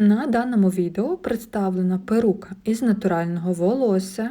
На даному відео представлена перука із натурального волосся,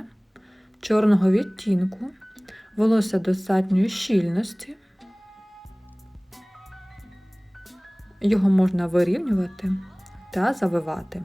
чорного відтінку, волосся достатньої щільності. Його можна вирівнювати та завивати,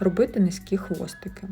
робити низькі хвостики.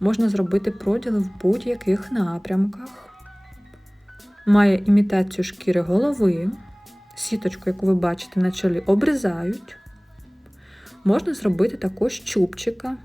Можна зробити проділи в будь-яких напрямках. Має імітацію шкіри голови, сіточку, яку ви бачите на чолі, обрізають. Можна зробити також чубчика.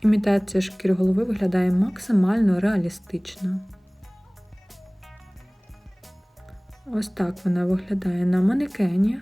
Імітація шкіри голови виглядає максимально реалістично. Ось так вона виглядає на манекені,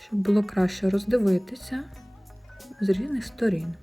щоб було краще роздивитися з різних сторін.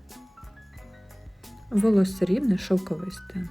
Волосся рівне шовковисте.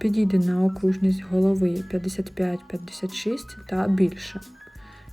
Підійде на окружність голови 55-56 та більше.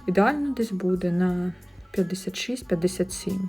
Ідеально десь буде на 56-57.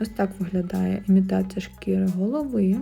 Ось так виглядає імітація шкіри голови.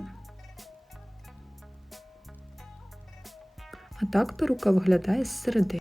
А так перука виглядає зсередини.